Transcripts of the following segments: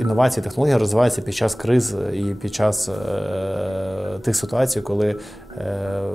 Інновації, технології розвиваються під час криз і під час е, тих ситуацій, коли е,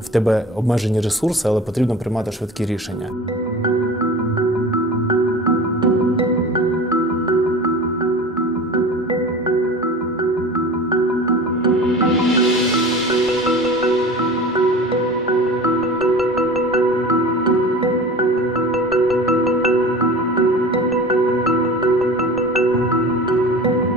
в тебе обмежені ресурси, але потрібно приймати швидкі рішення.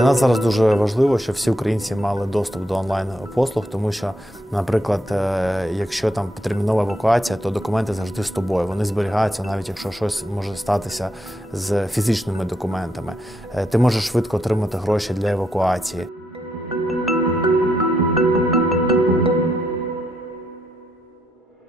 Для нас зараз дуже важливо, щоб всі українці мали доступ до онлайн послуг, тому що, наприклад, е, якщо там термінова евакуація, то документи завжди з тобою. Вони зберігаються, навіть якщо щось може статися з фізичними документами. Е, Ти можеш швидко отримати гроші для евакуації.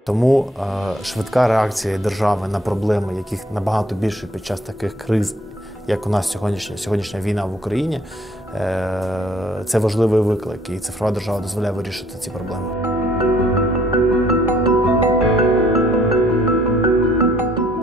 Тому е, швидка реакція держави на проблеми, яких набагато більше під час таких криз, як у нас сьогоднішня, сьогоднішня війна в Україні, е, це важливий виклик, і цифрова держава дозволяє вирішити ці проблеми.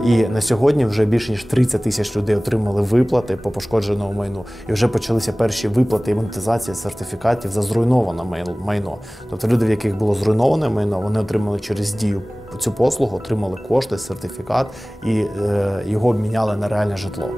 І на сьогодні вже більше ніж 30 тисяч людей отримали виплати по пошкодженому майну. І вже почалися перші виплати і монетизація сертифікатів за зруйноване майно. Тобто люди, в яких було зруйноване майно, вони отримали через дію цю послугу, отримали кошти, сертифікат і е, його обміняли на реальне житло.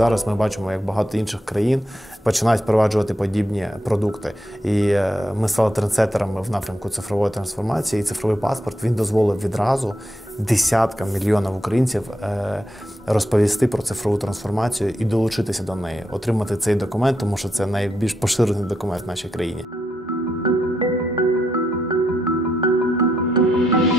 Зараз ми бачимо, як багато інших країн починають впроваджувати подібні продукти. І е, ми стали трансетерами в напрямку цифрової трансформації. І цифровий паспорт він дозволив відразу десяткам мільйонів українців е, розповісти про цифрову трансформацію і долучитися до неї, отримати цей документ, тому що це найбільш поширений документ в нашій країні.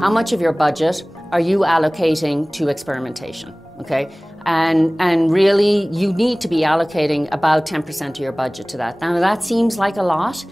How much of your budget are you allocating to experimentation? Okay. And, and really, you need to be allocating about 10% of your budget to that. Now, that seems like a lot,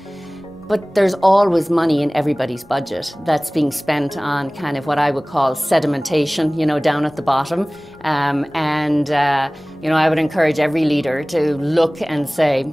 but there's always money in everybody's budget that's being spent on kind of what I would call sedimentation, you know, down at the bottom. Um, and, uh, you know, I would encourage every leader to look and say,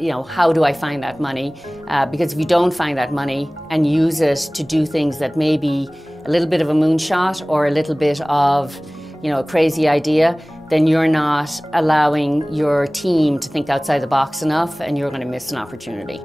you know, how do I find that money? Uh, because if you don't find that money and use it to do things that may be a little bit of a moonshot or a little bit of, you know, a crazy idea, then you're not allowing your team to think outside the box enough and you're going to miss an opportunity.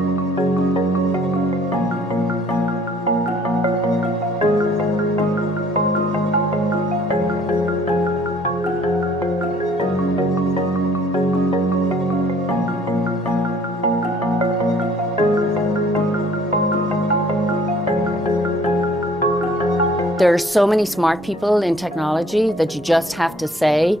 There are so many smart people in technology that you just have to say,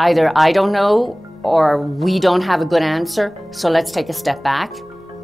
either I don't know or we don't have a good answer, so let's take a step back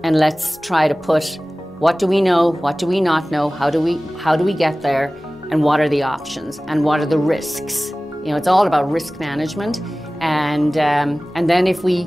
and let's try to put what do we know, what do we not know, how do we how do we get there, and what are the options and what are the risks. You know, it's all about risk management, and um, and then if we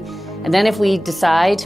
and then if we decide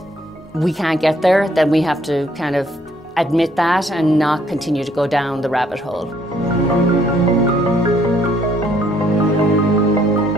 we can't get there, then we have to kind of admit that and not continue to go down the rabbit hole.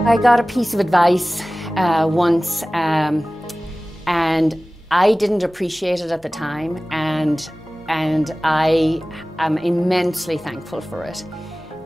I got a piece of advice uh, once, um, and I didn't appreciate it at the time, and and I am immensely thankful for it.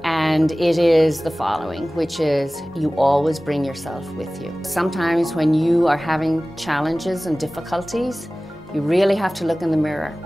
And it is the following, which is you always bring yourself with you. Sometimes when you are having challenges and difficulties, you really have to look in the mirror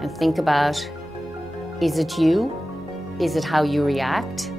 and think about is it you? Is it how you react?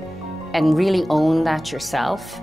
And really own that yourself.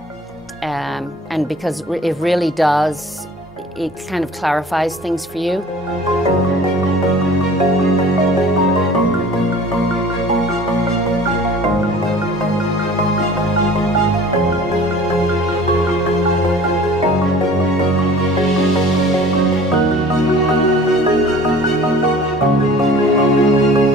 Um, and because it really does, it kind of clarifies things for you.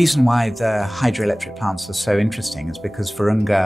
Reason why the hydroelectric plants are so interesting is because Virunga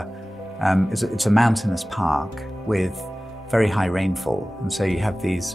um, is a, it's a mountainous park with very high rainfall, and so you have these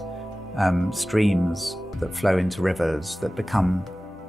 um, streams that flow into rivers that become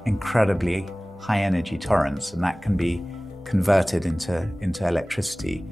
incredibly high energy torrents, and that can be converted into into electricity.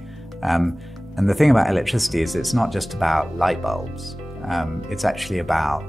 Um, and the thing about electricity is it's not just about light bulbs; um, it's actually about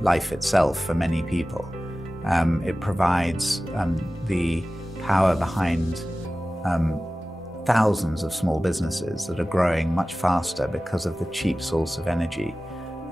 life itself for many people. Um, it provides um, the power behind um, thousands of small businesses that are growing much faster because of the cheap source of energy.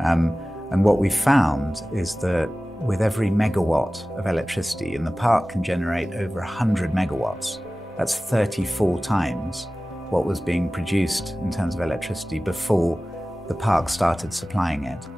Um, and what we found is that with every megawatt of electricity, and the park can generate over 100 megawatts, that's 34 times what was being produced in terms of electricity before the park started supplying it.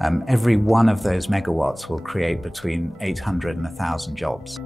Um, every one of those megawatts will create between 800 and 1,000 jobs.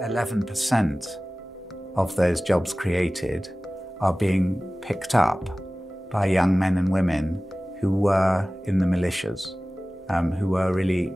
Eleven percent of those jobs created are being picked up by young men and women who were in the militias, um, who were really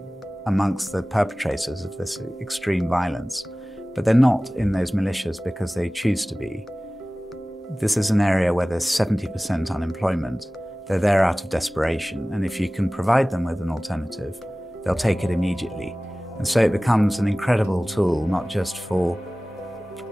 amongst the perpetrators of this extreme violence but they're not in those militias because they choose to be. This is an area where there's 70% unemployment. They're there out of desperation, and if you can provide them with an alternative, they'll take it immediately. And so it becomes an incredible tool, not just for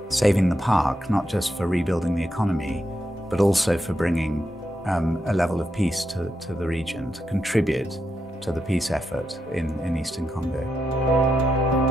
saving the park, not just for rebuilding the economy, but also for bringing um, a level of peace to, to the region, to contribute to the peace effort in, in Eastern Congo.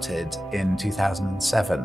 Started in 2007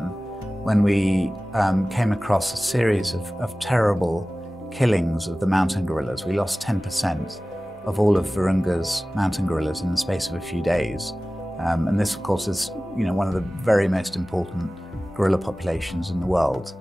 when we um, came across a series of, of, terrible killings of the mountain gorillas. We lost 10% of all of Virunga's mountain gorillas in the space of a few days. Um, and this, of course, is you know, one of the very most important gorilla populations in the world.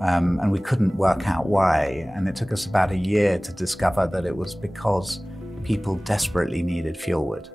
Um, and we couldn't work out why. And it took us about a year to discover that it was because people desperately needed fuel wood.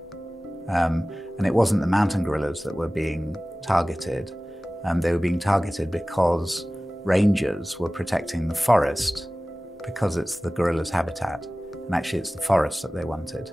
Um, and it wasn't the mountain gorillas that were being targeted. Um, they were being targeted because rangers were protecting the forest because it's the gorilla's habitat. And actually, it's the forest that they wanted.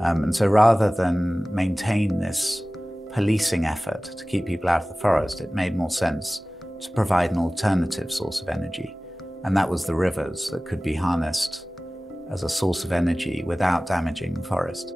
Um, and so rather than maintain this policing effort to keep people out of the forest, it made more sense to provide an alternative source of energy. And that was the rivers that could be harnessed as a source of energy without damaging the forest.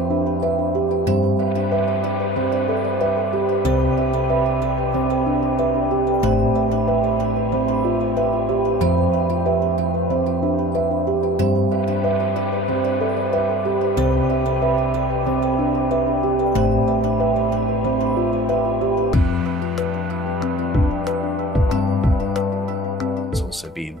Been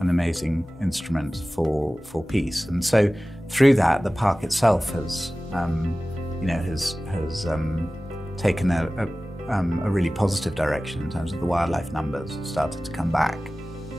an amazing instrument for, for peace. And so through that, the park itself has, um, you know, has, has um, taken a, a, um, a, really positive direction in terms of the wildlife numbers started to come back.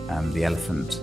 Um, the elephant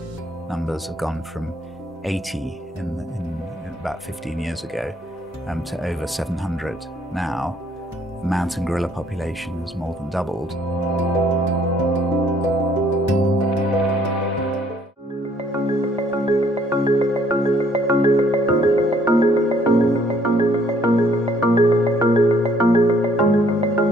numbers have gone from 80 in, in, in about 15 years ago um, to over 700 now. The mountain gorilla population has more than doubled.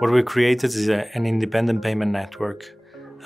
What we created is a, an independent payment network,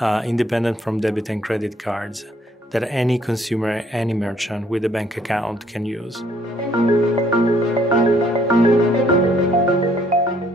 uh, independent from debit and credit cards, that any consumer, any merchant with a bank account can use.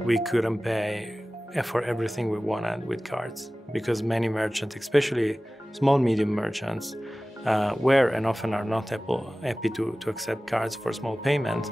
We couldn't pay for everything we wanted with cards because many merchants, especially small medium merchants, uh, were and often are not happy to, to accept cards for small payments.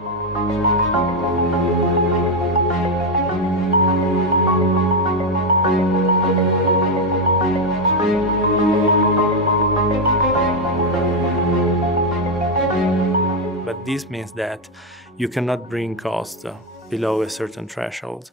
This means that you cannot bring cost below a certain threshold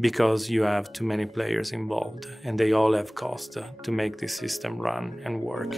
because you have too many players involved and they all have cost to make this system run and work.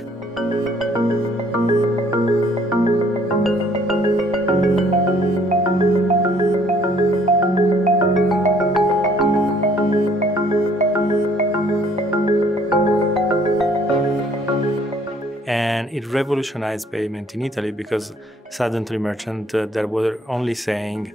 It revolutionized payment in Italy because suddenly merchants uh, that were only saying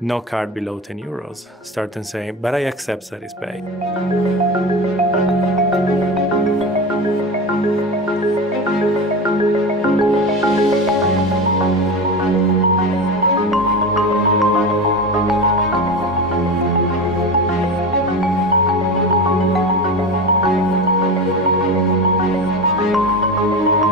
no card below 10 euros started saying, but I accept Satispay.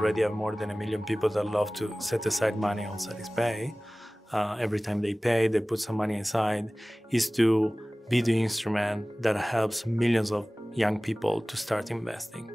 Already have more than a million people that love to set aside money on Satispay. Uh, every time they pay, they put some money aside, is to be the instrument that helps millions of young people to start investing.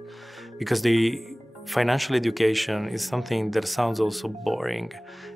Because the financial education is something that sounds also boring.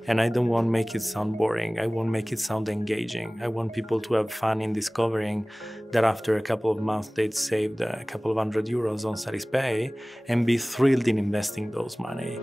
And I don't want to make it sound boring. I want to make it sound engaging. I want people to have fun in discovering that after a couple of months they'd saved a couple of hundred euros on Satispay and be thrilled in investing those money.